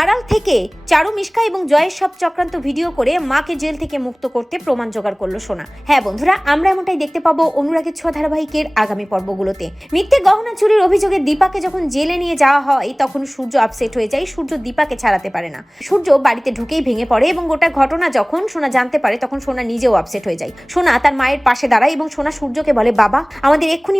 আড়াল থেকে চারু মিশকা এবং জয়ের সব চক্রান্ত ভিডিও করে মাকে জেল থেকে মুক্ত করতে প্রমাণ জোগাড় করল সোনা। হ্যাঁ বন্ধুরা, আমরা এমনটাই দেখতে পাবো অনুরাগের ছোঁয়া ধারাবাহিকের আগামী পর্বগুলোতে। মিথ্যে গহনা চুরির অভিযোগে দীপাকে যখন জেলে নিয়ে যাওয়া হয়, তখন সূর্য আপসেট হয়ে যায়, সূর্য দীপাকে ছাড়াতে পারে না। সূর্য বাড়িতে ঢুকেই ভেঙে পড়ে এবং গোটা ঘটনা যখন সোনা জানতে পারে, তখন সোনা নিজেও আপসেট হয়ে যায়। সোনা তার মায়ের পাশে দাঁড়ায় এবং সোনা সূর্যকে বলে, বাবা, আমাদের এক্ষুনি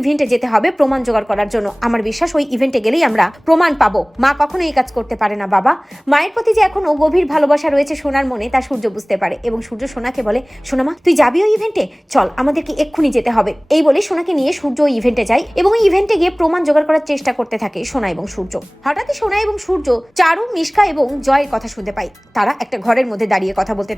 ইভেন্টে যেতে হবে, প্রমাণ জোগাড় করার জন্য। আমার বিশ্বাস ওই ইভেন্টে গেলেই আমরা প্রমাণ পাবো। মা কখনো এই কাজ করতে পারে না, বাবা। মায়ের প্রতি যে এখনও গভীর ভালোবাসা রয়েছে সোনার মনে, তা সূর্য বুঝতে পারে এবং সূর্য সোনাকে বলে সোনামা তুই যাবি ওই ইভেন্টে চল, আমাদেরকে এক্ষুনি যেতে হবে। এই বলে সোনাকে নিয়ে সূর্য ওই ইভেন্টে যায় এবং ওই ইভেন্টে গিয়ে প্রমাণ জোগাড় করার চেষ্টা করতে থাকে সোনা এবং সূর্য। হঠাৎই সোনা এবং সূর্য চারু, মিশকা এবং জয়ের কথা শুনতে পায়। তারা একটা ঘরের মধ্যে দাঁড়িয়ে কথা বলতে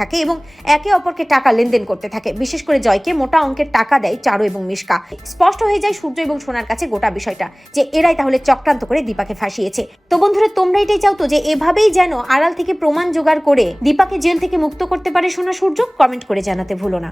থাকে এবং একে অপরকে টাকা লেনদেন করতে থাকে। বিশেষ করে জয়কে মোটা অঙ্কের টাকা দেয় চারু এবং মিশকা। স্পষ্ট হয়ে যায় সূর্য এবং সোনার কাছে গোটা বিষয়টা যে এরাই তাহলে চক্রান্ত করে দীপাকে ফাঁসিয়েছে। তো বন্ধুরা, তোমরা এটাই চাও তো যে এভাবেই যেন আড়াল থেকে প্রমাণ জোগাড় করে দীপাকে জেল থেকে মুক্ত করতে পারে সোনা সূর্য, কমেন্ট করে জানাতে ভুলো না।